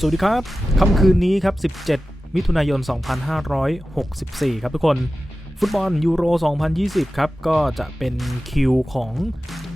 สวัสดีครับ ค่ำคืนนี้ครับ 17 มิถุนายน 2564 ครับทุกคน ฟุตบอลยูโร 2020 ครับ ก็จะเป็นคิวของ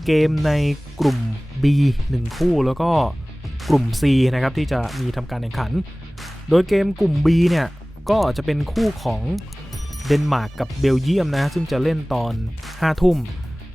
เกมในกลุ่ม B 1 คู่ แล้วก็กลุ่ม C นะครับ ที่จะมีทำการแข่งขัน โดยเกมกลุ่ม B เนี่ย ก็จะเป็นคู่ของเดนมาร์กกับเบลเยียมนะ ซึ่งจะเล่นตอน 5 ทุ่ม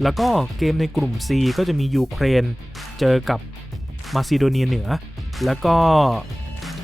แล้วก็เกมในกลุ่ม C ก็จะมียูเครน เจอกับมาซิโดเนียเหนือ แล้วก็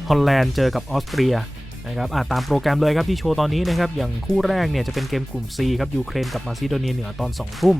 ฮอลแลนด์เจอกับออสเตรียนะครับอ่าตามโปรแกรมเลยครับที่โชว์ตอนนี้นะครับ อย่างคู่แรกเนี่ยจะเป็นเกมกลุ่ม C ครับยูเครนกับมาซิโดเนียเหนือตอน 2 ทุ่ม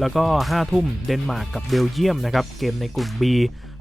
แล้วก็ 5 ทุ่มเดนมาร์กกับเบลเยียมนะครับ เกมในกลุ่ม B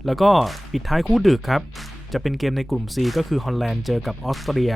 แล้วก็ปิดท้ายคู่ดึกครับ จะเป็นเกมในกลุ่ม C ก็คือฮอลแลนด์เจอกับออสเตรีย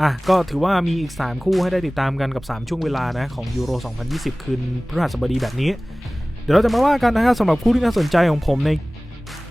อะก็ถือว่ามีอีก 3 คู่ให้ได้ติดตามกันกับ 3 ช่วงเวลานะของยูโร 2020 คืนพฤหัสบดีแบบนี้ เดี๋ยวเราจะมาว่ากันนะครับสำหรับคู่ที่น่าสนใจของผมใน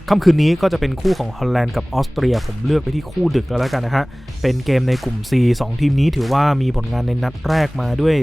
ค่ำคืนนี้ก็จะเป็นคู่ของฮอลแลนด์กับออสเตรีย ผมเลือกไปที่คู่ดึกแล้วล้วกันนะฮะ เป็นเกมในกลุ่ม C 2 ทีมนี้ถือว่ามีผลงานในนัดแรกมาด้วย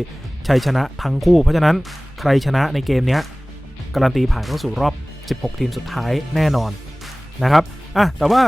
ชัยชนะทั้งคู่ เพราะฉะนั้นใครชนะในเกมนี้การันตีผ่านเข้าสู่รอบ 16 ทีมสุดท้ายแน่นอนนะครับอะแต่ว่า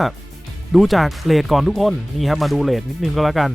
ดูจากเลทก่อนทุกคนนี่ครับมาดูเลทนิดนึงก็แล้วกัน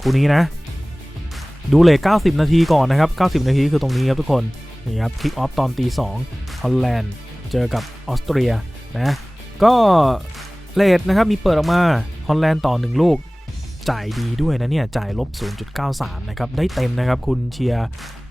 คู่นี้นะ ดูเลท90 นาทีก่อนนะครับ 90 นาทีคือตรงนี้ครับทุกคนนี่ครับคิกออฟตอนตี2ฮอลแลนด์ เจอกับออสเตรียนะก็เลทนะครับมีเปิดออกมาฮอลแลนด์ต่อ 1 ลูก จ่ายดีด้วยนะเนี่ยจ่ายลบ 0.93 นะครับ ได้เต็มนะครับ คุณเชียร์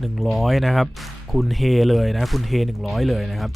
100 นะครับ คุณเฮเลยนะ คุณเฮ 100 เลยนะครับ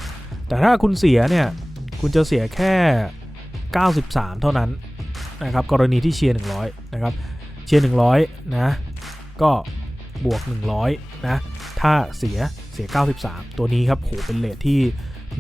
แต่ถ้าคุณเสียเนี่ย คุณจะเสียแค่ 93 เท่านั้นนะครับ กรณีที่เชียร์ 100 นะครับ เชียร์ 100 นะ ก็บวก 100 นะ ถ้าเสียเสีย 93 ตัวนี้ครับโหเป็นเลทที่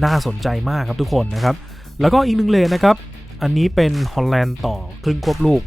น่าสนใจมากครับทุกคนนะครับ แล้วก็อีกหนึ่งเลทนะครับ อันนี้เป็นฮอลแลนด์ต่อครึ่งควบลูก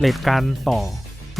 เลทการต่อ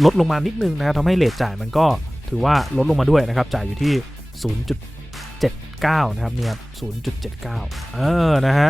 ลดลงมานิดนึงนะครับทำให้เลทจ่ายมันก็ถือว่าลดลงมาด้วยนะครับ จ่ายอยู่ที่ 0.79 นะครับเนี่ย0.79 เออ นะฮะ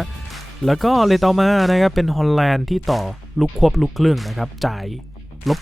แล้วก็เลทต่อมานะครับเป็นฮอลแลนด์ที่ต่อลูกควบลูกครึ่งนะครับ จ่ายลบ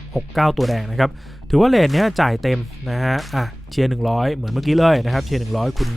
0.69 ตัวแดงนะครับ ถือว่าเลทเนี้ยจ่ายเต็มนะฮะ อะ เชียร์ 100 เหมือนเมื่อกี้เลยนะครับ เชียร์ 100 คุณ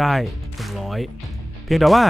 ได้ 100 เพียงแต่ว่า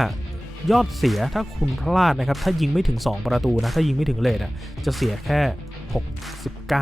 ยอดเสียถ้าคุณพลาดนะครับ ถ้ายิงไม่ถึง 2 ประตูนะ ถ้ายิงไม่ถึงเลทอะจะเสียแค่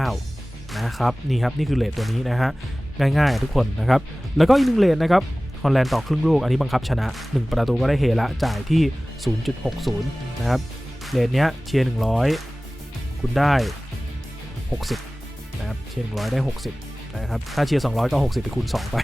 69 นะครับ นี่ครับ นี่คือเลทตัวนี้นะฮะ ง่ายๆ ทุกคนนะครับ แล้วก็อีกหนึ่งเลทนะครับฮอลแลนด์ต่อครึ่งลูก อันนี้บังคับชนะ 1 ประตูก็ได้เฮละจ่ายที่ 0.60 นะครับ เลทเนี้ยเชียร์ 100 คุณได้ 60 นะครับ เชียร์ 100 ได้ 60 นะครับ ถ้าเชียร์ 200 ก็ 60ไปคูณ 2 ไป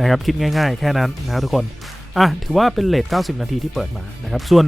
นะครับคิดง่ายๆ แค่นั้นนะครับทุกคนอะถือว่าเป็นเลท90 นาทีที่เปิดมานะครับส่วน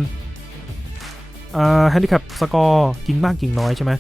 อ่าแฮนดิแคปสกอร์จริงมากจริงน้อยใช่ไหม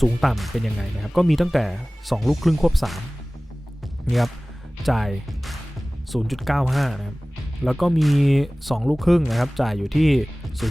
สูงต่ำเป็นยังไงนะครับก็มีตั้งแต่ 2 ลูกครึ่งควบ3นี่ครับจ่าย 0.95 นะครับแล้วก็มี 2 ลูกครึ่งนะครับจ่ายอยู่ที่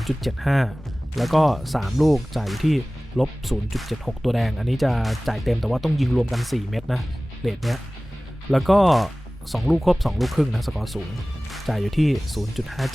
0.75 แล้วก็ 3 ลูกจ่ายอยู่ที่ลบ 0.76 ตัวแดง อันนี้จะจ่ายเต็มแต่ว่าต้องยิงรวมกัน 4 เม็ดนะเลทเนี้ยแล้วก็ 2 ลูกควบ2 ลูกครึ่งนะสกอร์สูง จ่ายอยู่ที่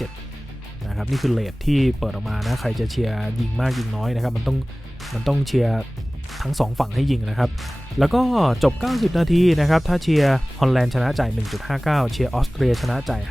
0.57 นะครับ นี่คือเลทที่เปิดออกมานะ ใครจะเชียร์ยิงมากยิงน้อยนะครับ มันต้องมันต้องเชียร์ทั้ง 2 ฝั่งให้ยิงนะครับ แล้วก็จบ 90 นาทีนะครับ ถ้าเชียร์ฮอลแลนด์ชนะจ่าย 1.59 เชียร์ออสเตรียชนะจ่าย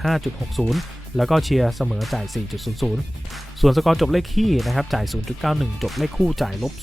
5.60 แล้วก็เชียร์เสมอจ่าย 4.00 ส่วนสกอร์จบเลขขี้นะครับ จ่าย 0.91 จบเลขคู่จ่ายลบ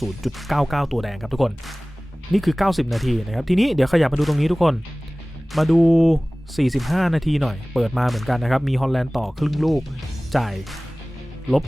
0.99 ตัวแดงครับทุกคน นี่คือ 90 นาทีนะครับ ทีนี้เดี๋ยวขยับมาดูตรงนี้ทุกคน มาดู 45 นาทีหน่อย เปิดมาเหมือนกันนะครับ มีฮอลแลนด์ต่อครึ่งลูก จ่ายลบ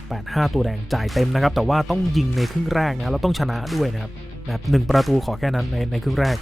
0.85 ตัวแดง จ่ายเต็มนะครับ แต่ว่าต้องยิงในครึ่งแรกนะแล้วต้องชนะด้วยนะครับนะครับหนึ่งประตูขอแค่นั้นในในครึ่งแรก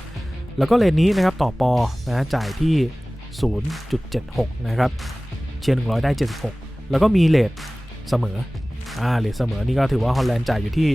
แล้วก็เลนนี้นะครับต่อปอนะจ่ายที่ 0.76 นะครับ เชียร์ 100 ได้ 76 แล้วก็มีเลทเสมอ อ่า เลทเสมอนี่ก็ถือว่าฮอลแลนด์จ่ายอยู่ที่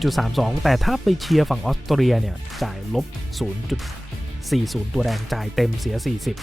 0.32 แต่ถ้าไปเชียร์ฝั่งออสเตรียเนี่ยจ่ายลบ 40 ตัวแดงจ่ายเต็มเสีย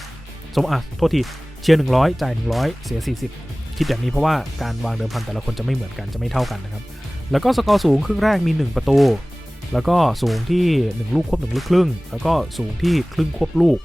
40 สมอะโทษทีเชียร์100 จ่าย 100 เสีย 40 คิดแบบนี้เพราะว่าการวางเดิมพันแต่ละคนจะไม่เหมือนกันจะไม่เท่ากันนะครับแล้วก็สกอร์สูงครึ่งแรกมี 1 ประตู แล้วก็สูงที่ 1 ลูกควบ1ลูกครึ่ง แล้วก็สูงที่ครึ่งควบลูก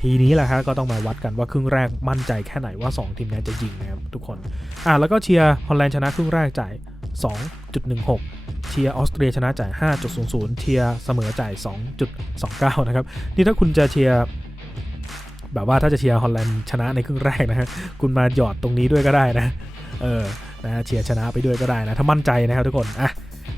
ทีนี้แหละฮะก็ต้องมาวัดกันว่าครึ่งแรกมั่นใจแค่ไหนว่า 2 ทีมนี้จะยิงนะครับทุกคนอะแล้วก็เชียร์ฮอลแลนด์ชนะครึ่งแรกจ่าย 2.16เชียออสเตรียชนะจ่าย 5.00เชียเสมอจ่าย 2.29 นะครับ นี่ถ้าคุณจะเชียร์แบบว่าถ้าจะเชียร์ฮอลแลนด์ชนะในครึ่งแรกนะฮะคุณมาหยอดตรงนี้ด้วยก็ได้นะ เออนะเชียร์ชนะไปด้วยก็ได้นะ ถ้ามั่นใจนะครับทุกคน อะ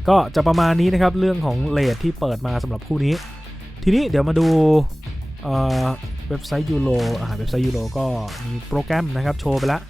ก็จะประมาณนี้นะครับ เรื่องของเลทที่เปิดมาสำหรับคู่นี้ ทีนี้เดี๋ยวมาดูเอ่อเว็บไซต์ยูโรอ่าเว็บไซต์ยูโรก็มีโปรแกรมนะครับ โชว์ไปแล้ว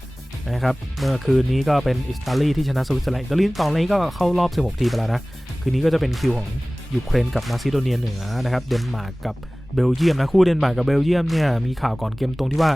นะครับเมื่อคืนนี้ก็เป็นอิตาลีที่ชนะสวิตเซอร์แลนด์อิตาลีตอนนี้ก็เข้ารอบ 16 ทีมไปแล้วนะ คืนนี้ก็จะเป็นคิวของยูเครนกับมาซิโดเนียเหนือนะครับเดนมาร์กกับเบลเยียมนะคู่เดนมาร์กกับเบลเยียมเนี่ยมีข่าวก่อนเกมตรงที่ว่า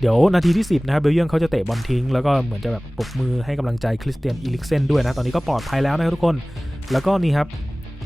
เดี๋ยวนาทีที่ 10 นะครับเบลเยียมเขาจะเตะบอลทิ้ง แล้วก็เหมือนจะแบบปรบมือให้กำลังใจคริสเตียนอีลิกเซนด้วยนะ ตอนนี้ก็ปลอดภัยแล้วนะครับทุกคน แล้วก็นี่ครับ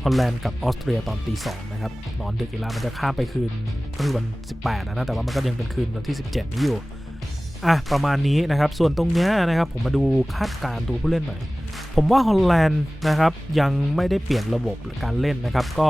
ฮอลแลนด์กับออสเตรียตอนตีสองนะครับนอนดึกอีกแล้วมันจะข้ามไปคืนก็คือวัน 18 นะแต่ว่ามันก็ยังเป็นคืนวันที่ 17 นี้อยู่ อะประมาณนี้นะครับ ส่วนตรงเนี้ยนะครับผมมาดูคาดการณ์ตัวผู้เล่นหน่อย ผมว่าฮอลแลนด์นะครับยังไม่ได้เปลี่ยนระบบการเล่นนะครับ ก็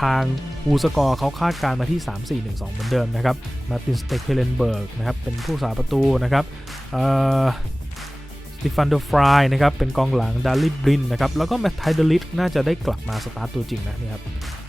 ทางอูสกอร์เขาคาดการณ์มาที่ 3-4-1-2 เหมือนเดิมนะครับมาตินสเตเคเลนเบิร์กนะครับเป็นผู้สาประตูนะครับเอ่อสติฟันเดอร์ฟรายนะครับเป็นกองหลังดาริบรินนะครับแล้วก็แมตไทเดลิสน่าจะได้กลับมาสตาร์ตตัวจริงนะนี่ครับ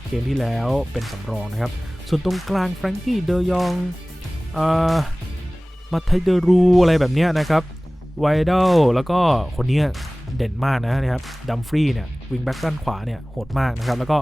เกมที่แล้วเป็นสำรองนะครับ ส่วนตรงกลางแฟรงกี้เดยองเอ่อ มาไทเดรูอะไรแบบนี้นะครับไวเดลแล้วก็คนนี้เด่นมากนะนะครับดัมฟรีเนี่ยวิงแบ็กด้านขวาเนี่ยโหดมากนะครับ แล้วก็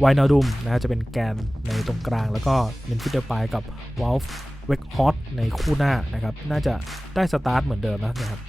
ไวนาดุมนะจะเป็นแกนในตรงกลาง แล้วก็เมนฟิเดอร์ปายกับวอลฟ์เวกฮอตในคู่หน้านะครับ น่าจะได้สตาร์ทเหมือนเดิมนะนะครับ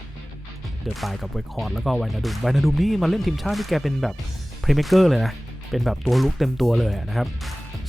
เดอร์ปายกับเวกฮอตแล้วก็ไวนาดุมไวนาดุมนี่มาเล่นทีมชาติที่แกเป็นแบบเพลย์เม k เกอร์เลยนะเป็นแบบตัวลุกเต็มตัวเลยนะครับ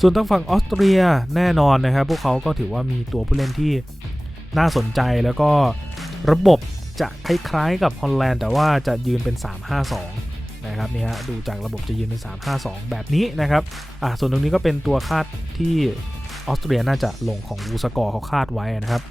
ส่วนทางฝั่งออสเตรียแน่นอนนะครับ พวกเขาก็ถือว่ามีตัวผู้เล่นที่ น่าสนใจแล้วก็ระบบจะคล้ายๆกับฮอลแลนด์แต่ว่าจะยืนเป็น 3-5-2 นะครับนี่ฮะดูจากระบบจะยืนเป็น 3-5-2 แบบนี้นะครับอะส่วนตรงนี้ก็เป็นตัวคาดที่ออสเตรียน่าจะลงของวูสกอร์เขาคาดไว้นะครับ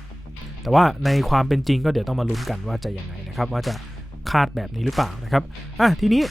แต่ว่าในความเป็นจริงก็เดี๋ยวต้องมาลุ้นกันว่าจะยังไงนะครับ ว่าจะคาดแบบนี้หรือเปล่านะครับอะทีนี้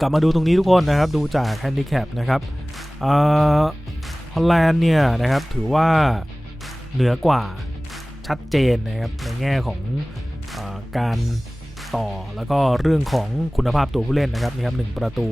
กลับมาดูตรงนี้ทุกคนนะครับ ดูจากแฮนดิแคปนะครับอ่อฮอลแลนด์เนี่ยนะครับถือว่าเหนือกว่า ชัดเจนนะครับในแง่ของอการต่อแล้วก็เรื่องของคุณภาพตัวผู้เล่นนะครับนี่ครับหประตู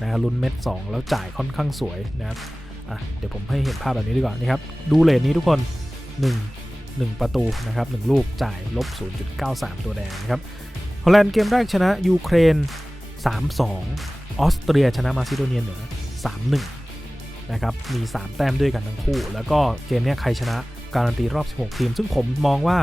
นะครับลุ้นเม็ด 2 แล้วจ่ายค่อนข้างสวยนะครับอะเดี๋ยวผมให้เห็นภาพแบบนี้ดีกว่านี่ครับดูเลนนี้ทุกคน 1 1 ประตูนะครับ1ลูกจ่ายลบ 0.93 ตัวแดงนะครับฮอลแลนด์เกมแรกชนะยูเครน 3-2 ออสเตรียชนะมาซิโดเนียเหนือ3-1 นะครับ มี 3 แต้มด้วยกันทั้งคู่ แล้วก็เกมนี้ใครชนะ การันตีรอบ 16 ทีม ซึ่งผมมองว่า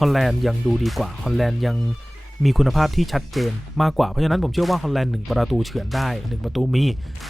ฮอลแลนด์ยังดูดีกว่าฮอลแลนด์ยังมีคุณภาพที่ชัดเจนมากกว่า เพราะฉะนั้นผมเชื่อว่าฮอลแลนด์1ประตูเฉือนได้ 1 ประตูมี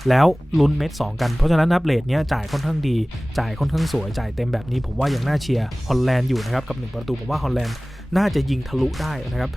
แล้วลุ้นเม็ด 2 กัน เพราะฉะนั้นนับเลทเนี้ยจ่ายค่อนข้างดี จ่ายค่อนข้างสวย จ่ายเต็มแบบนี้ผมว่ายังน่าเชียร์ฮอลแลนด์อยู่นะครับ กับ 1 ประตูผมว่าฮอลแลนด์น่าจะยิงทะลุได้นะครับ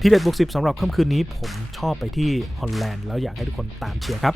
ที่เด็ดบวกสิสำหรับค่ำคืนนี้ผมชอบไปที่ฮอลแลนด์แล้วอยากให้ทุกคนตามเชียร์ครับ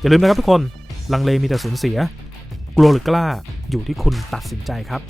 อย่าลืมนะครับทุกคนลังเลมีแต่สูญเสีย กลัวหรือกล้าอยู่ที่คุณตัดสินใจครับ